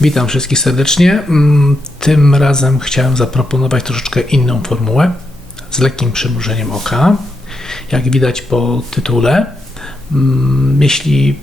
Witam wszystkich serdecznie. Mm, Tym razem chciałem zaproponować troszeczkę inną formułę z lekkim przymrużeniem oka. Jak widać po tytule, mm, jeśli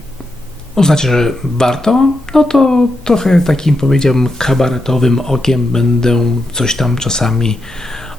uznacie, że warto, no to trochę takim powiedziałbym kabaretowym okiem będę coś tam czasami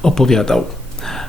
opowiadał.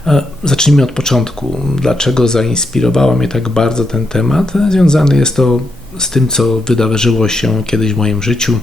E, Zacznijmy od początku. Dlaczego zainspirowało mnie tak bardzo ten temat? Związany jest to z tym, co wydarzyło się kiedyś w moim życiu.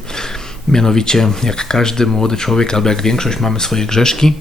Mianowicie, jak każdy młody człowiek, albo jak większość, mamy swoje grzeszki.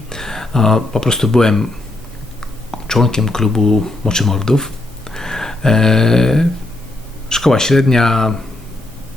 Po prostu byłem członkiem klubu Moczymordów. E, Szkoła średnia,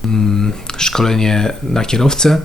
mm, szkolenie na kierowcę.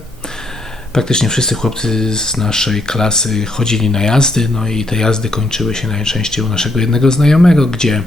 Praktycznie wszyscy chłopcy z naszej klasy chodzili na jazdy, no i te jazdy kończyły się najczęściej u naszego jednego znajomego, gdzie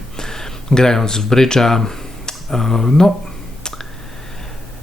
grając w brydża, no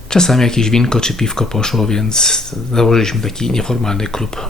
czasami jakieś winko czy piwko poszło, więc założyliśmy taki nieformalny klub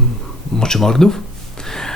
moczymordów.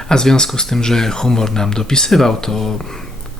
A w związku z tym, że humor nam dopisywał, to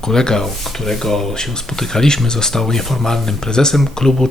kolega, którego się spotykaliśmy, został nieformalnym prezesem klubu, e,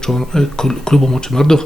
kl- klubu moczymordów.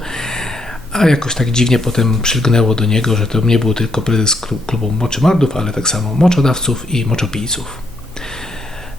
A jakoś tak dziwnie potem przylgnęło do niego, że to nie był tylko prezes klu- klubu moczymordów, ale tak samo moczodawców i moczopijców.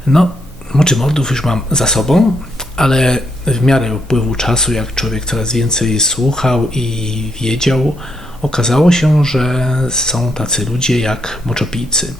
No, moczymordów już mam za sobą, ale w miarę upływu czasu, jak człowiek coraz więcej słuchał i wiedział, okazało się, że są tacy ludzie jak moczopijcy.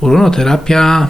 Uronoterapia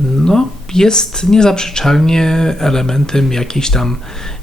no, jest niezaprzeczalnie elementem jakichś tam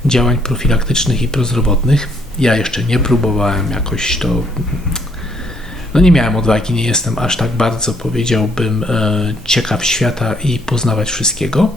działań profilaktycznych i prozdrowotnych. Ja jeszcze nie próbowałem jakoś to. No nie miałem odwagi, nie jestem aż tak bardzo, powiedziałbym, e, ciekaw świata i poznawać wszystkiego,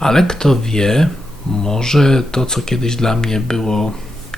ale kto wie, może to, co kiedyś dla mnie było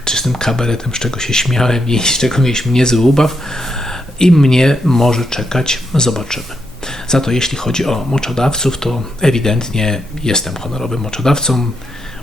czystym kabaretem, z czego się śmiałem i z czego mieliśmy niezły ubaw, i mnie może czekać, zobaczymy. Za to jeśli chodzi o moczodawców, to ewidentnie jestem honorowym moczodawcą.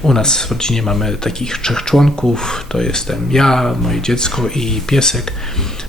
U nas w rodzinie mamy takich trzech członków, to jestem ja, moje dziecko i piesek.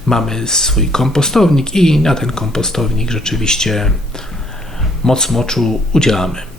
Mamy swój kompostownik i na ten kompostownik rzeczywiście moc moczu udzielamy.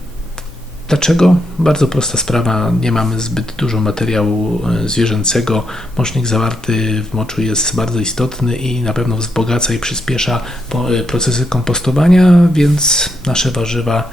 Dlaczego? Bardzo prosta sprawa. Nie mamy zbyt dużo materiału e, zwierzęcego. Mocznik zawarty w moczu jest bardzo istotny i na pewno wzbogaca i przyspiesza e, procesy kompostowania, więc nasze warzywa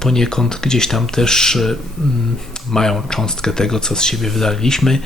poniekąd gdzieś tam też e, mają cząstkę tego, co z siebie wydaliśmy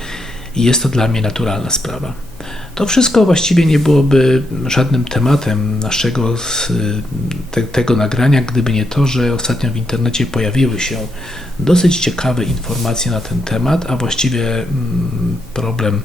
i jest to dla mnie naturalna sprawa. To wszystko właściwie nie byłoby żadnym tematem naszego te, tego nagrania, gdyby nie to, że ostatnio w internecie pojawiły się dosyć ciekawe informacje na ten temat, a właściwie mm, problem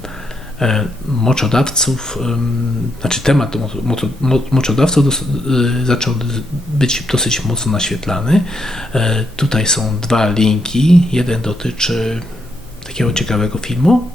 e, moczodawców, znaczy temat mo- mo- mo- moczodawców y, zaczął być dosyć mocno naświetlany. E, Tutaj są dwa linki. Jeden dotyczy takiego ciekawego filmu,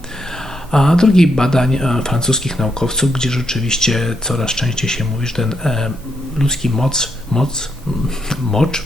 a drugi badań e, francuskich naukowców, gdzie rzeczywiście coraz częściej się mówi, że ten e, ludzki moc, moc, mocz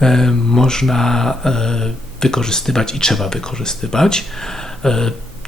e, można wykorzystywać i trzeba wykorzystywać.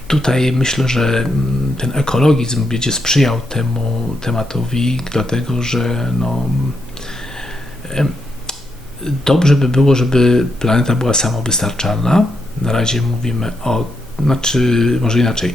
Tutaj myślę, że mm, ten ekologizm będzie sprzyjał temu tematowi, dlatego że no, dobrze by było, żeby planeta była samowystarczalna. Na razie mówimy o, znaczy, może inaczej,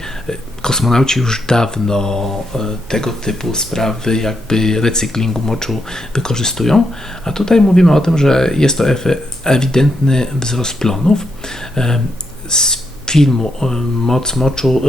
kosmonauci już dawno e, tego typu sprawy, jakby recyklingu moczu wykorzystują, a tutaj mówimy o tym, że jest to ewidentny wzrost plonów. E, Z filmu e, Moc moczu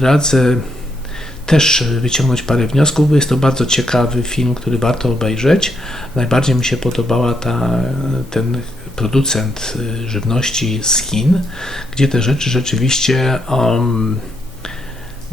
radzę też wyciągnąć parę wniosków, bo jest to bardzo ciekawy film, który warto obejrzeć. Najbardziej mi się podobała ta, ten producent y, żywności z Chin, gdzie te rzeczy rzeczywiście. Um,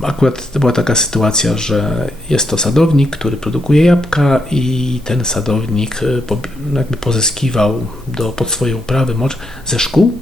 akurat była taka sytuacja, że jest to sadownik, który produkuje jabłka, i ten sadownik y, po- jakby pozyskiwał do, pod swoje uprawy mocz ze szkół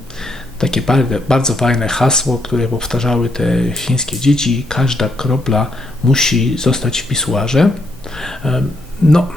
takie bardzo, fajne hasło, które powtarzały te chińskie dzieci. Każda kropla musi zostać w pisuarze. No,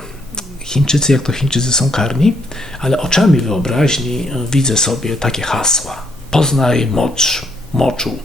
Chińczycy, jak to Chińczycy są karni, ale oczami wyobraźni e, widzę sobie takie hasła. Poznaj mocz, moczu.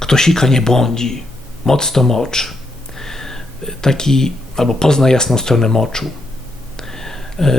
Kto sika nie błądzi. Moc to mocz. E, Taki, albo poznaj jasną stronę moczu. E,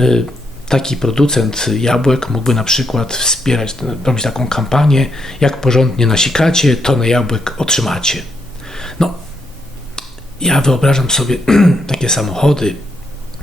taki producent jabłek mógłby na przykład wspierać, robić taką kampanię, jak porządnie nasikacie, tonę jabłek otrzymacie. No, ja wyobrażam sobie takie samochody,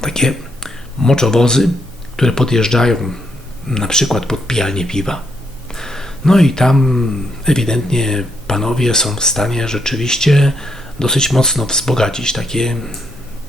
takie moczowozy, które podjeżdżają na przykład pod pijalnię piwa. No i tam ewidentnie panowie są w stanie rzeczywiście dosyć mocno wzbogacić takie,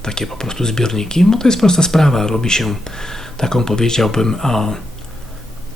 takie po prostu zbiorniki. No to jest prosta sprawa. Robi się taką powiedziałbym o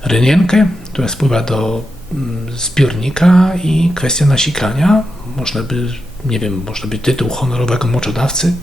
rynienkę, która spływa do mm, zbiornika i kwestia nasikania. Można by, nie wiem, można by tytuł honorowego moczodawcy.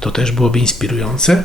To też byłoby inspirujące.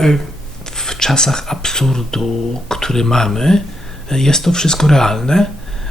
E, W czasach absurdu, który mamy, e, jest to wszystko realne.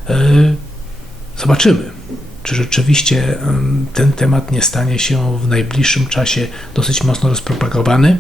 E, Zobaczymy, czy rzeczywiście em, ten temat nie stanie się w najbliższym czasie dosyć mocno rozpropagowany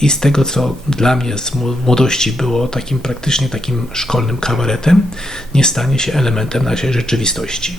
i z tego, co dla mnie z mł- młodości było takim praktycznie takim szkolnym kabaretem, nie stanie się elementem naszej rzeczywistości.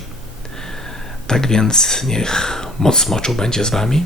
Tak więc niech moc moczu będzie z Wami.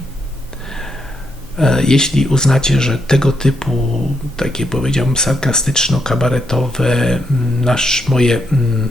E, Jeśli uznacie, że tego typu, takie powiedziałbym sarkastyczno-kabaretowe, mm, nasz, moje mm,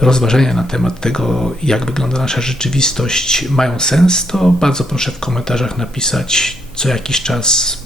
rozważania na temat tego, jak wygląda nasza rzeczywistość, mają sens, to bardzo proszę w komentarzach napisać co jakiś czas,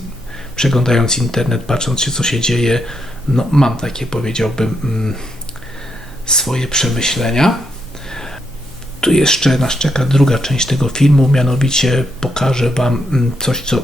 przeglądając internet, patrząc się, co się dzieje. No, mam takie, powiedziałbym, mm, swoje przemyślenia. Tu jeszcze nas czeka druga część tego filmu, mianowicie pokażę Wam mm, coś, co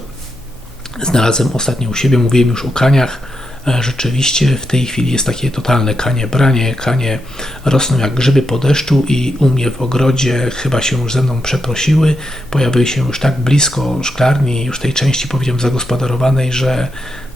znalazłem ostatnio u siebie. Mówiłem już o kaniach. E, Rzeczywiście w tej chwili jest takie totalne kanie branie. Kanie rosną jak grzyby po deszczu i u mnie w ogrodzie chyba się już ze mną przeprosiły. Pojawiły się już tak blisko szklarni, już tej części powiedziałem zagospodarowanej, że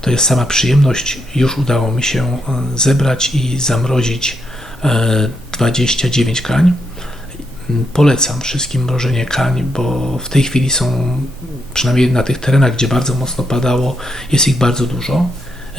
to jest sama przyjemność. Już udało mi się e, zebrać i zamrozić e, 29 kań. Polecam wszystkim mrożenie kań, bo w tej chwili są, przynajmniej na tych terenach, gdzie bardzo mocno padało, jest ich bardzo dużo.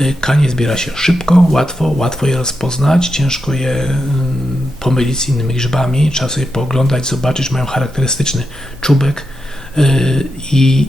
Y, Kanie zbiera się szybko, łatwo, łatwo je rozpoznać, ciężko je mm, pomylić z innymi grzybami. Trzeba sobie pooglądać, zobaczyć, mają charakterystyczny czubek y, i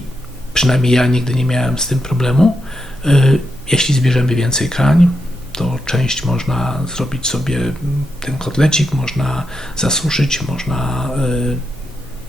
przynajmniej ja nigdy nie miałem z tym problemu. Y, Jeśli zbierzemy więcej kań, to część można zrobić sobie ten kotlecik, można zasuszyć, można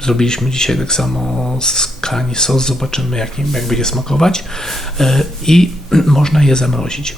y, zrobiliśmy dzisiaj tak samo z kań sos, zobaczymy jak, jak będzie smakować y, i można je zamrozić.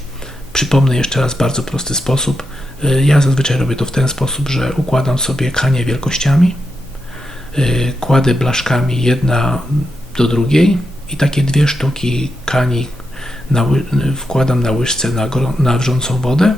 Przypomnę jeszcze raz bardzo prosty sposób. Y, Ja zazwyczaj robię to w ten sposób, że układam sobie kanie wielkościami, kładę blaszkami jedna do drugiej i takie dwie sztuki kani na, wkładam na łyżce na, na wrzącą wodę.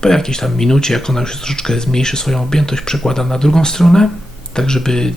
Po jakiejś tam minucie, jak ona już troszeczkę zmniejszy swoją objętość, przekładam na drugą stronę, tak żeby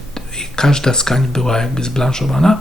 każda z kań była jakby zblanszowana.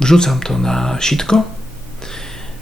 Wrzucam to na sitko,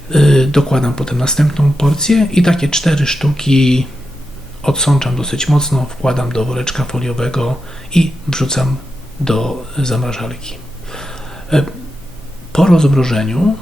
yy, dokładam potem następną porcję i takie cztery sztuki odsączam dosyć mocno, wkładam do woreczka foliowego i wrzucam do zamrażalki. E, Po rozmrożeniu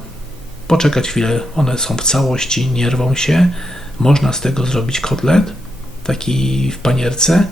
poczekać chwilę, one są w całości, nie rwą się. Można z tego zrobić kotlet, taki w panierce.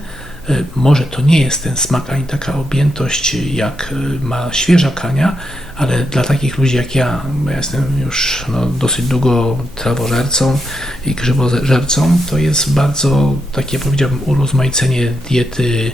Y, Może to nie jest ten smak ani taka objętość, jak y, ma świeża kania, ale dla takich ludzi jak ja, ja jestem już no, dosyć długo trawożercą i grzybożercą, to jest bardzo takie, powiedziałbym, urozmaicenie diety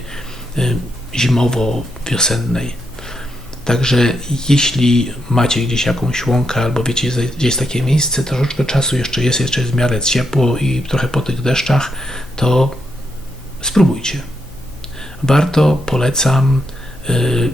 y, zimowo-wiosennej. Także jeśli macie gdzieś jakąś łąkę albo wiecie, że gdzie jest takie miejsce, troszeczkę czasu jeszcze jest, jeszcze jest w miarę ciepło i trochę po tych deszczach, to spróbujcie. Warto, polecam. y,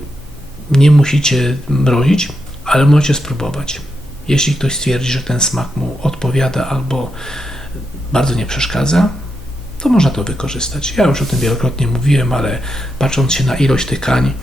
Nie musicie mrozić, ale możecie spróbować. Jeśli ktoś stwierdzi, że ten smak mu odpowiada albo bardzo nie przeszkadza, to można to wykorzystać. Ja już o tym wielokrotnie mówiłem, ale patrząc się na ilość tych kań,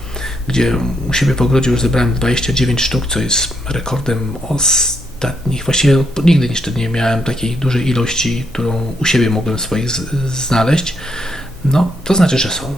gdzie u siebie w ogrodzie już zebrałem 29 sztuk, co jest rekordem ostatnich, właściwie nigdy jeszcze nie miałem takiej dużej ilości, którą u siebie mogłem swoich znaleźć, no to znaczy, że są.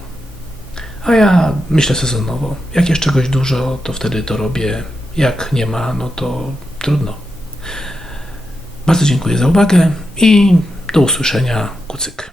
A ja myślę sezonowo. Jak jest czegoś dużo, to wtedy to robię. Jak nie ma, no to trudno. Bardzo dziękuję za uwagę i do usłyszenia. Kucyk.